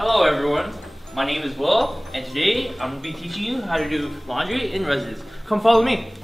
Hello everyone, my name is Will, and today I'm going to be teaching you how to do laundry in Residence. Come follow me.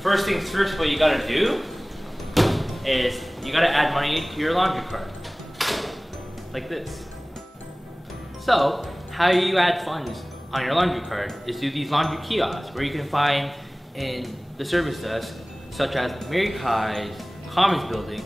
First things first, what you gotta do is you gotta add money to your laundry cart. Like this. So, how you add funds on your laundry cart is through these laundry kiosks where you can find in the service desk, such as Mary Keyes, Commons Building.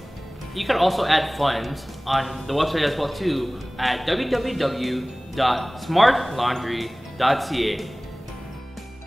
You can also add funds on the website as well too at www.smartlaundry.ca.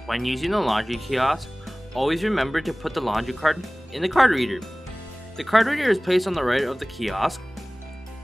When using the laundry kiosk, always remember to put the laundry card in the card reader. The card reader is placed on the right of the kiosk.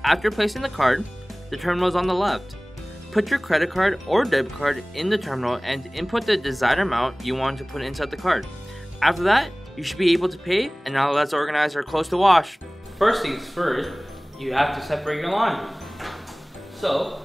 After placing the card, the terminal is on the left. Put your credit card or debit card in the terminal and input the desired amount you want to put inside the card. After that, you should be able to pay, and now let's organize our clothes to wash. First things first, you have to separate your laundry. So,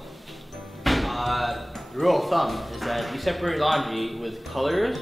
uh, the rule of thumb is that you separate laundry with colors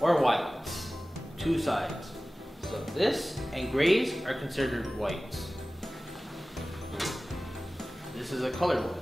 or whites, two sides. So this and grays are considered whites. This is a color one.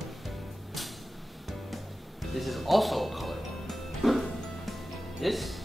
This is also a color one. This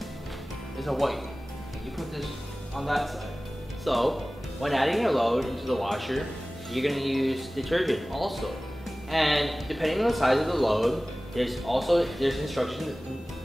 is a white. You put this on that side. So, when adding your load into the washer, you're gonna use detergent also. And depending on the size of the load, there's also there's instructions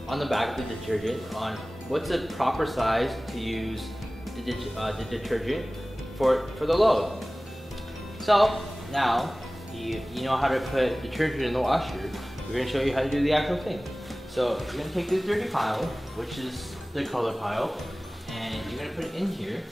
on the back of the detergent on what's the proper size to use the, uh, the detergent for, for the load. So now you, you know how to put detergent in the washer. We're gonna show you how to do the actual thing. So you're gonna take this dirty pile, which is the color pile, and you're gonna put it in here.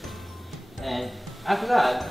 And after that,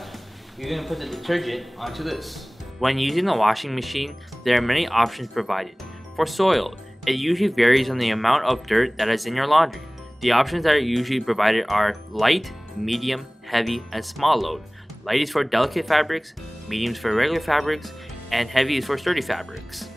you're gonna put the detergent onto this. When using the washing machine, there are many options provided. For soil, it usually varies on the amount of dirt that is in your laundry. The options that are usually provided are light, medium, heavy, and small load. Light is for delicate fabrics, medium is for regular fabrics, and heavy is for sturdy fabrics.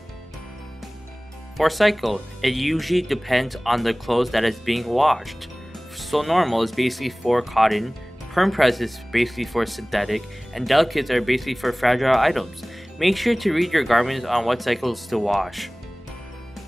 For cycle, it usually depends on the clothes that is being washed. So normal is basically for cotton, perm press is basically for synthetic, and delicates are basically for fragile items. Make sure to read your garments on what cycles to wash.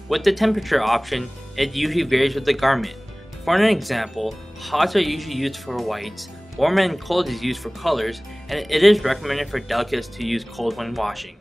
With the temperature option, it usually varies with the garment. For an example, hots are usually used for whites, warm and cold is used for colors, and it is recommended for delicates to use cold when washing.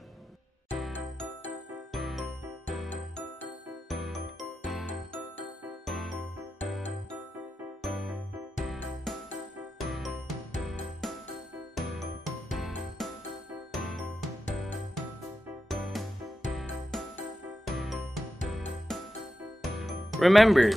Remember,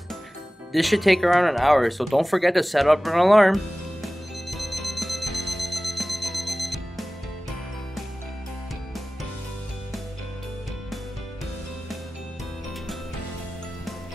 this should take around an hour, so don't forget to set up an alarm.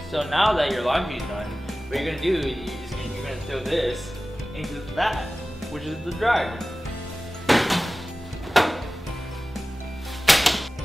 So now that your laundry is done, what you're gonna do is you're gonna throw this into that, which is the dryer.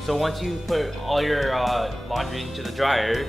So once you put all your uh, laundry into the dryer,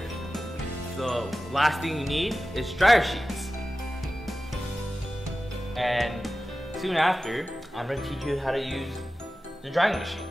the last thing you need is dryer sheets. And soon after, I'm gonna teach you how to use the drying machine.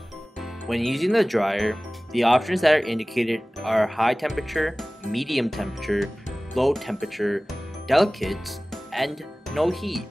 When using the dryer, the options that are indicated are high temperature, medium temperature, low temperature, delicates, and no heat.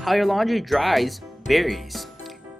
How your laundry dries varies.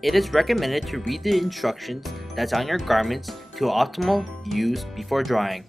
It is recommended to read the instructions that's on your garments to optimal use before drying.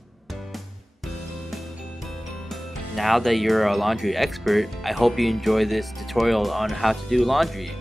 Now that you're a laundry expert, I hope you enjoy this tutorial on how to do laundry.